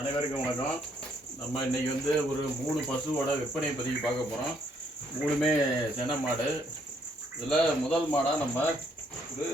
அனைவருக்கும் வணக்கம். நம்ம இன்னைக்கு வந்து ஒரு மூணு பசுவோட விற்பனை பதிவு பார்க்க போகிறோம் மூணுமே சென மாடு. இதில் முதல் மாடாக நம்ம ஒரு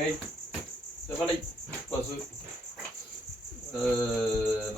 ஏய் செவலை பசு.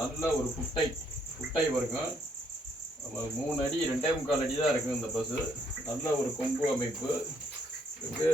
நல்ல ஒரு குட்டை குட்டை இருக்கும் நம்ம மூணு அடி ரெண்டே முக்கால் அடி தான் இருக்கும் இந்த பசு. நல்ல ஒரு கொம்பு அமைப்பு. வந்து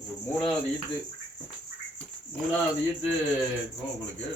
ஒரு மூணாவது ஈத்து மூணாவது ஈத்து இருக்கும் உங்களுக்கு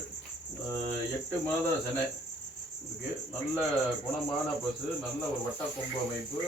எட்டு மாத செனை இதுக்கு நல்ல குணமான பசு நல்ல ஒரு வட்ட கொம்பு அமைப்பு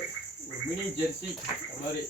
ஒரு மினி ஜெர்சி அது மாதிரி.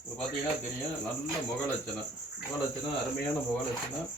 இப்போ பார்த்தீங்கன்னா தெரியும். நல்ல முகலட்சணம். முகலட்சணம் அருமையான முகலட்சணம்.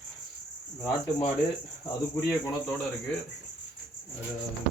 நாட்டு மாடு அதுக்குரிய குணத்தோடு இருக்குது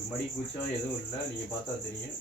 மடி கூச்சம் எதுவும் இல்லை. நீங்கள் பார்த்தா தெரியும்.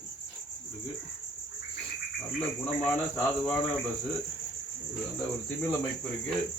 இதுக்கு நல்ல குணமான சாதுவான பஸ்ஸு நல்ல ஒரு திமிழ் அமைப்பு இருக்குது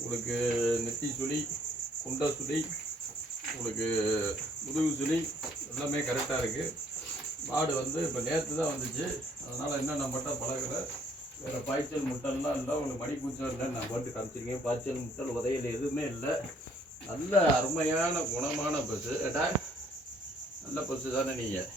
உங்களுக்கு நெத்தி சுழி குண்டை சுழி உங்களுக்கு முதுகு சுழி எல்லாமே கரெக்டாக இருக்குது மாடு வந்து இப்போ நேற்று தான் வந்துச்சு. அதனால் இன்னும் நம்மகிட்ட பழகலை வேறு பாய்ச்சல் முட்டல்லாம் இல்லை உங்களுக்கு மணி கூச்சம் இல்லை நான் போட்டு காமிச்சிருக்கேன். பாய்ச்சல் முட்டல் உதையல் எதுவுமே இல்லை. நல்ல அருமையான குணமான பஸ்ஸு ஏட்டா நல்ல பஸ்ஸு தானே நீங்கள்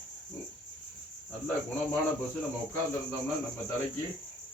நல்ல குணமான பஸ்ஸு நம்ம உட்காந்துருந்தோம்னா நம்ம தலைக்கு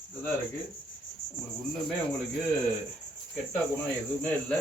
இதுதான் இருக்குது உங்களுக்கு ஒன்றுமே உங்களுக்கு கெட்ட குணம் எதுவுமே இல்லை.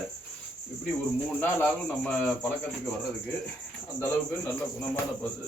இப்படி ஒரு மூணு நாள் ஆகும் நம்ம பழக்கத்துக்கு வர்றதுக்கு. அந்த அளவுக்கு நல்ல குணமான பசு.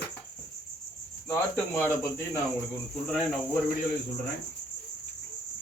நாட்டு மாடை பற்றி நான் உங்களுக்கு ஒன்று சொல்கிறேன் நான் ஒவ்வொரு வீடியோலையும் சொல்கிறேன்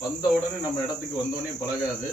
வந்த உடனே நம்ம இடத்துக்கு வந்தோடனே பழகாது.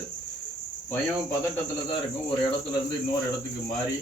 பயம் பதட்டத்தில் தான் இருக்கும். ஒரு இடத்துல இருந்து இன்னொரு இடத்துக்கு மாறி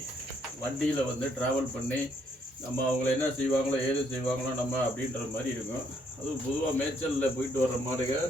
வண்டியில் வந்து ட்ராவல் பண்ணி நம்ம அவங்கள என்ன செய்வாங்களோ ஏது செய்வாங்களோ நம்ம அப்படின்ற மாதிரி இருக்கும். அதுவும் பொதுவாக மேய்ச்சலில் போயிட்டு வர்ற மாடுகள்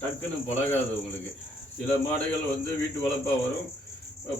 டக்குன்னு பழகாது உங்களுக்கு. சில மாடுகள் வந்து வீட்டு வளர்ப்பாக வரும்.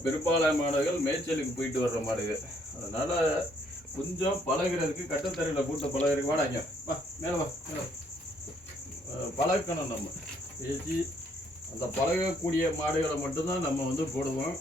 பெரும்பாலான மாடுகள் மேய்ச்சலுக்கு போயிட்டு வர்ற மாடுகள் அதனால் கொஞ்சம் பழகுறதுக்கு கட்டத்தறையில் கூட்ட பழகிறதுக்கு வாடாங்க. வா மேலே வா மேலே பழக்கணும் நம்ம. பேச்சு அந்த பழகக்கூடிய மாடுகளை மட்டும்தான் நம்ம வந்து போடுவோம்.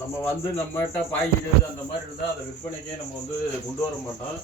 நம்ம வந்து நம்மகிட்ட பாய்கிறது அந்த மாதிரி இருந்தால் அதை விற்பனைக்கே நம்ம வந்து கொண்டு வர மாட்டோம்.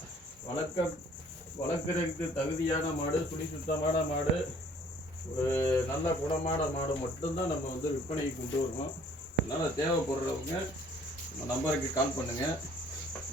வளர்க்க வளர்க்குறதுக்கு தகுதியான மாடு துணி சுத்தமான மாடு ஒரு நல்ல குணமான மாடு மட்டும்தான் நம்ம வந்து விற்பனைக்கு கொண்டு வருவோம். அதனால் தேவைப்படுறவங்க நம்ம நம்பருக்கு கால் பண்ணுங்கள்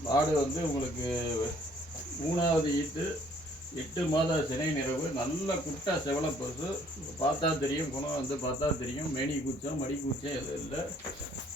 மாடு வந்து உங்களுக்கு மூணாவது ஈட்டு எட்டு மாத சினை நிறைவு நல்ல குட்டா செவலை பசு. பார்த்தா தெரியும் குணம் வந்து பார்த்தா தெரியும். மேனி கூச்சம் மடி கூச்சம் எதுவும் இல்லை.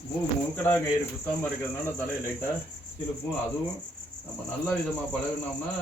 மூ முக்கடா கயிறு குத்தாமல் இருக்கிறதுனால தலையை லைட்டாக சிலுப்பும். அதுவும் நம்ம நல்ல விதமாக பழகினோம்னா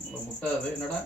உங்களை முட்டாது. என்னடா?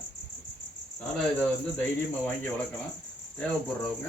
அதனால் இதை வந்து தைரியமாக வாங்கி வளர்க்கலாம். தேவைப்படுறவங்க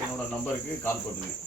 என்னோடய நம்பருக்கு கால் பண்ணுங்கள்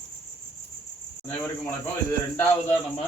அனைவருக்கும் வணக்கம். இது ரெண்டாவதாக நம்ம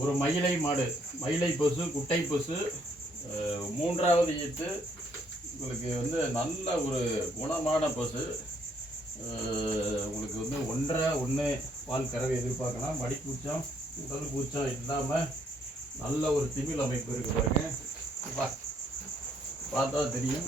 ஒரு மயிலை மாடு மயிலை பசு குட்டை பசு மூன்றாவது ஈத்து. உங்களுக்கு வந்து நல்ல ஒரு குணமான பசு. உங்களுக்கு வந்து ஒன்றரை ஒன்று பால் கறவை எதிர்பார்க்கலாம். மடிப்பூச்சம் உடல் பூச்சம் இல்லாமல் நல்ல ஒரு திமிழ் அமைப்பு இருக்குது பாருங்க. பார்த்தா தெரியும்.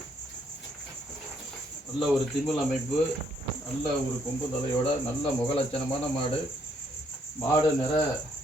நல்ல ஒரு திமிழ் அமைப்பு நல்ல ஒரு கொம்பு தலையோட நல்ல முகலட்சணமான மாடு. மாடு நிற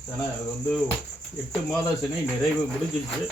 செனை அது வந்து எட்டு மாத சினை நிறைவு முடிஞ்சிருச்சு.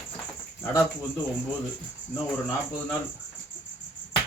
நடப்பு வந்து ஒம்பது. இன்னும் ஒரு நாற்பது நாள்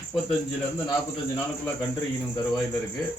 முப்பத்தஞ்சிலேருந்து நாற்பத்தஞ்சு நாளுக்குள்ளே கன்று ஈனும் தருவாயில் இருக்குது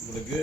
உங்களுக்கு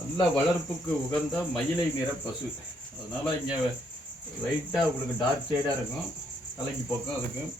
நல்ல வளர்ப்புக்கு உகந்த மயிலை நிற பசு. அதனால் இங்கே லைட்டாக உங்களுக்கு டார்க் ஷேடாக இருக்கும். தலைக்கு பக்கம் இருக்கும்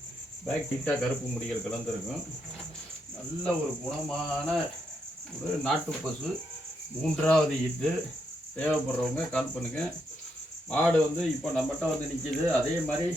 பேக் ஹீட்டாக கருப்பு முடிகள் கலந்துருக்கும். நல்ல ஒரு குணமான ஒரு நாட்டு பசு. மூன்றாவது ஈட்டு. தேவைப்படுறவங்க கால் பண்ணுங்கள் மாடு வந்து இப்போ நம்மகிட்ட வந்து நிற்கிது அதே மாதிரி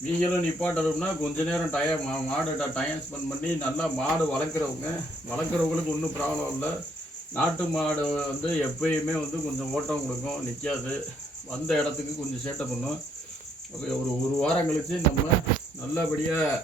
நீங்களும் நிப்பாட்டணும்னா கொஞ்ச நேரம் டயம் மா- மாடு டைம் ஸ்பெண்ட் பண்ணி நல்லா மாடு வளர்க்குறவங்க வளர்க்குறவங்களுக்கு ஒன்றும் ப்ராப்ளம் இல்லை. நாட்டு மாடு வந்து எப்பயுமே வந்து கொஞ்சம் ஓட்டம் கொடுக்கும் நிற்காது வந்த இடத்துக்கு கொஞ்சம் சேட்டை பண்ணும். ஒரு ஒரு வாரம் கழித்து நம்ம நல்லபடியாக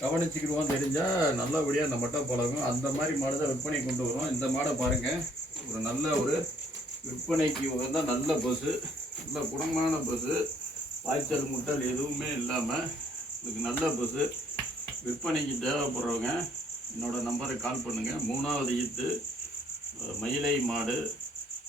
கவனிச்சுக்கிடுவோம் தெரிஞ்சால் நல்லபடியாக நம்மகிட்ட பழகும். அந்த மாதிரி மாடு தான் விற்பனை கொண்டு வரோம். இந்த மாடை பாருங்கள் ஒரு நல்ல ஒரு விற்பனைக்கு உகந்த நல்ல பஸ்ஸு நல்ல குணமான பஸ்ஸு பாய்ச்சல் முட்டல் எதுவுமே இல்லாமல் இதுக்கு நல்ல பஸ்ஸு விற்பனைக்கு தேவைப்படுறவங்க என்னோட நம்பருக்கு கால் பண்ணுங்கள் மூணாவது ஈத்து மயிலை மாடு.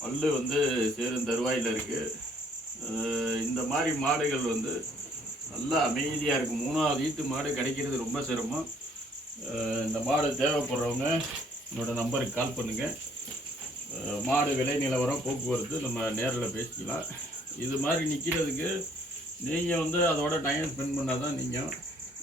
பல்லு வந்து சேரும் தருவாயில் இருக்குது இந்த மாதிரி மாடுகள் வந்து நல்லா அமைதியாக இருக்கும். மூணாவது ஈத்து மாடு கிடைக்கிறது ரொம்ப சிரமம். இந்த மாடு தேவைப்படுறவங்க என்னோட நம்பருக்கு கால் பண்ணுங்கள் மாடு விலை நிலவரம் போக்குவரத்து நம்ம நேரில் பேசிக்கலாம். இது மாதிரி நிற்கிறதுக்கு நீங்கள் வந்து அதோட டைம் ஸ்பெண்ட் பண்ணால் தான் நீங்கள்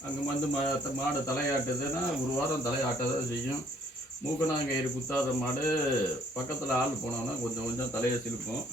அங்கே வந்து மா மாடு தலையாட்டுதுன்னா ஒரு வாரம் தலையாட்ட தான் செய்யும் மூக்கனாங்கயிறு குத்தாத மாடு பக்கத்தில் ஆள் போனோன்னா கொஞ்சம் கொஞ்சம் தலையை சிலுக்கும்.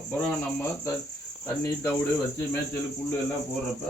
அப்புறம் நம்ம த தண்ணி தவிடு வச்சு மேய்ச்சல் புல் எல்லாம் போடுறப்ப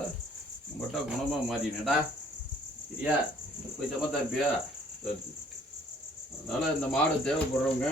நம்மகிட்ட குணமாக மாறினடா சரியா? போய் சமத்தா இருப்பியா? சரி. அதனால் இந்த மாடு தேவைப்படுறவங்க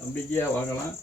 நம்பிக்கையாக வாங்கலாம்.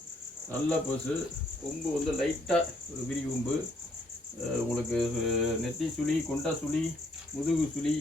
நல்ல பசு. கொம்பு வந்து லைட்டாக ஒரு விரி கொம்பு. உங்களுக்கு நெத்தி சுழி கொண்டா சுழி முதுகு சுழி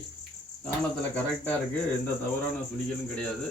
நாணத்தில் கரெக்டாக இருக்குது எந்த தவறான சுழிகளும் கிடையாது.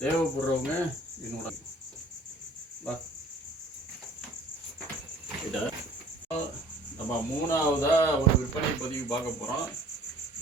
தேவைப்படுறவங்க என்னோட வா. நம்ம மூணாவதாக ஒரு விற்பனை பதிவு பார்க்க போகிறோம்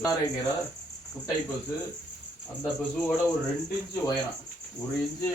நாரை நிற குட்டை பசு. அந்த பசுவோட ஒரு ரெண்டு இன்ச்சு உயரம். ஒரு இன்ச்சு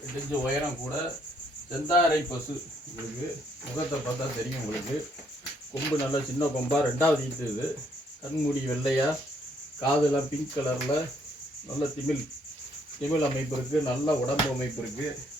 ரெண்டு இன்ச்சு உயரம் கூட செந்தாரை பசு. உங்களுக்கு முகத்தை பார்த்தா தெரியும் உங்களுக்கு. கொம்பு நல்லா சின்ன கொம்பாக ரெண்டாவது ஈட்டு இது. கண்மூடி வெள்ளையாக காதெல்லாம் பிங்க் கலரில் நல்ல திமில் திமில் அமைப்பு இருக்குது நல்ல உடம்பு அமைப்பு இருக்குது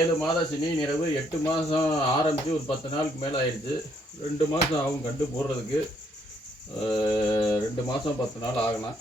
ஏழு மாத சினி நிறவு எட்டு மாதம் ஆரம்பித்து ஒரு பத்து நாளுக்கு மேலே ஆயிடுச்சு ரெண்டு மாதம் ஆகும் கண்டு போடுறதுக்கு. ரெண்டு மாதம் பத்து நாள் ஆகலாம்.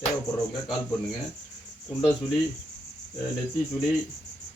தேவைப்படுறவங்க கால் பண்ணுங்கள் குண்டை சுழி நெத்தி சுழி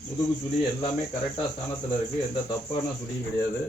முதுகு சுழி எல்லாமே கரெக்டாக ஸ்தானத்தில் இருக்குது எந்த தப்பான சுழியும் கிடையாது.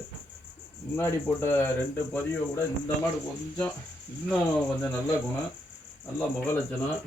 முன்னாடி போட்ட ரெண்டு பதிவை விட இந்த மாடு கொஞ்சம் இன்னும் கொஞ்சம் நல்ல குணம் நல்ல முகலட்சணம்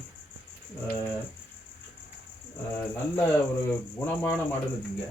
நல்ல ஒரு குணமான மாடு இருக்குங்க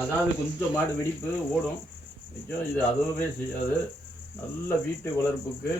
அதாவது கொஞ்சம் மாடு வெடிப்பு ஓடும். நிற்கும் இது அதுவுமே செய்யாது. நல்ல வீட்டு வளர்ப்புக்கு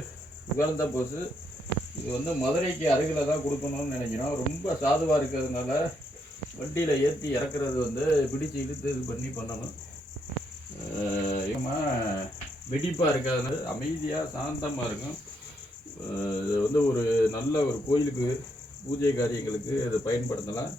உகந்த பசு இது வந்து மதுரைக்கு அருகில் தான் கொடுக்கணும்னு நினைக்கிறோம். ரொம்ப சாதுவாக இருக்கிறதுனால வண்டியில் ஏற்றி இறக்குறது வந்து பிடிச்சு இழுத்து இது பண்ணி பண்ணணும். ஏமா வெடிப்பாக இருக்காது. அமைதியாக சாந்தமாக இருக்கும். இது வந்து ஒரு நல்ல ஒரு கோயிலுக்கு பூஜை காரியங்களுக்கு இதை பயன்படுத்தலாம்.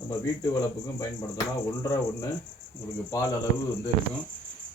நம்ம வீட்டு வளர்ப்புக்கும் பயன்படுத்தலாம். ஒன்றரை ஒன்று உங்களுக்கு பால் அளவு வந்து இருக்கும்.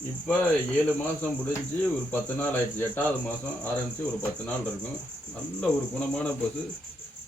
இப்போ ஏழு மாதம் முடிஞ்சு ஒரு பத்து நாள் ஆயிடுச்சு. எட்டாவது மாதம் ஆரம்பித்து ஒரு பத்து நாள் இருக்கும். நல்ல ஒரு குணமான பசு.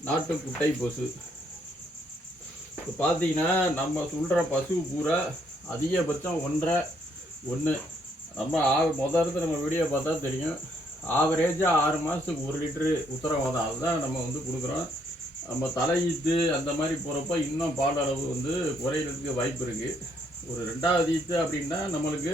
நாட்டு குட்டை பசு. இப்போ பார்த்தீங்கன்னா நம்ம சொல்கிற பசு பூரா அதிகபட்சம் ஒன்றரை ஒன்று நம்ம ஆ முதல்ல நம்ம வீடியோ பார்த்தா தெரியும். ஆவரேஜாக ஆறு மாதத்துக்கு ஒரு லிட்ரு உத்தரவாதம். அதுதான் நம்ம வந்து கொடுக்குறோம். நம்ம தலையீத்து அந்த மாதிரி போகிறப்ப இன்னும் பால் அளவு வந்து குறையிறதுக்கு வாய்ப்பு இருக்குது ஒரு ரெண்டாவது ஈத்து அப்படின்னா நம்மளுக்கு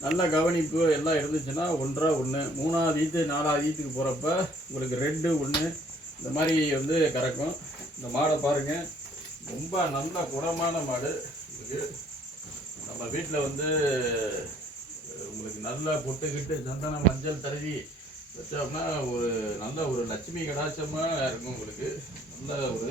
நல்ல கவனிப்பு எல்லாம் இருந்துச்சுன்னா ஒன்றா ஒன்று மூணாவது ஈத்து நாலாவது ஈத்துக்கு போகிறப்ப உங்களுக்கு ரெண்டு ஒன்று இந்த மாதிரி வந்து கறக்கும். இந்த மாடை பாருங்கள் ரொம்ப நல்ல குணமான மாடு. உங்களுக்கு நம்ம வீட்டில் வந்து உங்களுக்கு நல்ல பொட்டுக்கிட்டு சந்தனம் மஞ்சள் தருவி வச்சோம்னா ஒரு நல்ல ஒரு லட்சுமி கடாட்சமாக இருக்கும் உங்களுக்கு. நல்ல ஒரு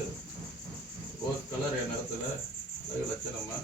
ரோஸ் கலர் நிறத்தில் அழகு லட்சணமாக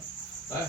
ஆ?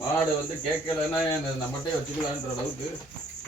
மாடு வந்து கேட்கலன்னா நம்மகிட்டே வச்சுக்கலான்ற அளவுக்கு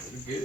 இருக்கு.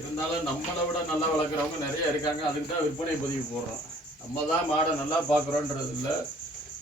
இருந்தாலும் நம்மளை விட நல்லா வளர்க்குறவங்க நிறைய இருக்காங்க. அதுக்கு தான் விற்பனை பதிவு போடுறோம். நம்ம தான் மாடை நல்லா பார்க்குறோன்றது இல்லை.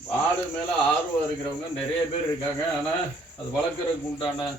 மாடு மேலே ஆர்வம் இருக்கிறவங்க நிறைய பேர் இருக்காங்க. ஆனால் அது வளர்க்குறதுக்கு உண்டான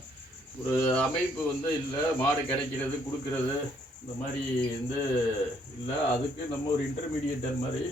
ஒரு அமைப்பு வந்து இல்லை. மாடு கிடைக்கிறது கொடுக்கறது இந்த மாதிரி வந்து இல்லை. அதுக்கு நம்ம ஒரு இன்டர்மீடியேட்டர் மாதிரி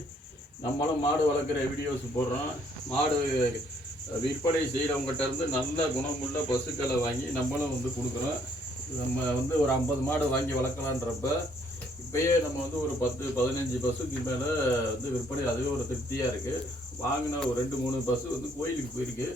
நம்மளும் மாடு வளர்க்குற வீடியோஸ் போடுறோம். மாடு விற்பனை செய்கிறவங்ககிட்ட இருந்து நல்ல குணமுள்ள பசுக்களை வாங்கி நம்மளும் வந்து கொடுக்குறோம். நம்ம வந்து ஒரு ஐம்பது மாடு வாங்கி வளர்க்கலான்றப்ப இப்பயே நம்ம வந்து ஒரு பத்து பதினஞ்சு பஸ்ஸுக்கு மேலே வந்து விற்பனை அதுவே ஒரு திருப்தியாக இருக்குது வாங்கின ஒரு ரெண்டு மூணு பஸ்ஸு வந்து கோயிலுக்கு போயிருக்கு.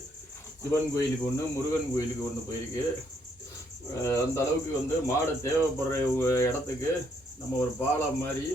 சிவன் கோயிலுக்கு ஒன்று முருகன் கோயிலுக்கு ஒன்று போயிருக்கு. அந்த அளவுக்கு வந்து மாடு தேவைப்படுற இடத்துக்கு நம்ம ஒரு பாலம் மாதிரி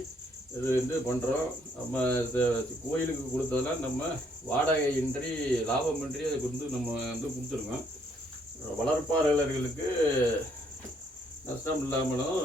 இது வந்து பண்ணுறோம் நம்ம இந்த கோயிலுக்கு கொடுத்ததெல்லாம் நம்ம வாடகையின்றி லாபமின்றி அதுக்கு வந்து நம்ம வந்து கொடுத்துருக்கோம். வளர்ப்பாளர்களுக்கு நஷ்டம் இல்லாமலும்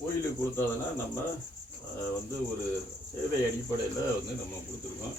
கோயிலுக்கு கொடுத்ததெல்லாம் நம்ம வந்து ஒரு சேவை அடிப்படையில் வந்து நம்ம கொடுத்துருக்கோம்.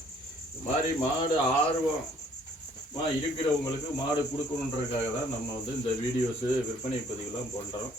இது மாதிரி மாடு ஆர்வமாக இருக்கிறவங்களுக்கு மாடு கொடுக்கணுன்றதுக்காக தான் நம்ம வந்து இந்த வீடியோஸு விற்பனை பதிவுலாம் பண்ணுறோம்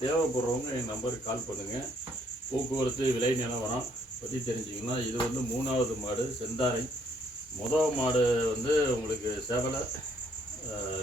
தேவைப்படுறவங்க என் நம்பருக்கு கால் பண்ணுங்கள் போக்குவரத்து விலை நிலவரம் பற்றி தெரிஞ்சுக்கணும் இது வந்து மூணாவது மாடு செந்தாரை. முதல் மாடு வந்து உங்களுக்கு செவலை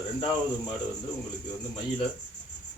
ரெண்டாவது மாடு வந்து உங்களுக்கு வந்து மயிலை.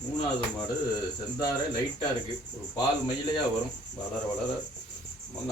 மூணாவது மாடு செந்தாரை லைட்டாக இருக்குது ஒரு பால் மயிலையாக வரும் வளர வளர.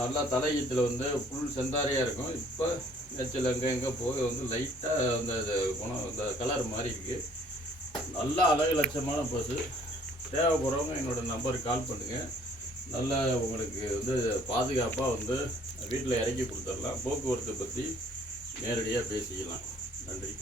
நல்லா தலையீத்தில் வந்து ஃபுல் செந்தாரையாக இருக்கும். இப்போ மேய்ச்சல் அங்கே எங்கே போக வந்து லைட்டாக அந்த குணம் அந்த கலர் மாறி இருக்கு. நல்லா அழகு லட்சமான பசு. தேவைப்படுறவங்க என்னோட நம்பருக்கு கால் பண்ணுங்கள் நல்ல உங்களுக்கு வந்து பாதுகாப்பாக வந்து வீட்டில் இறக்கி கொடுத்துடலாம். போக்குவரத்தை பற்றி நேரடியாக பேசிக்கலாம். நன்றி.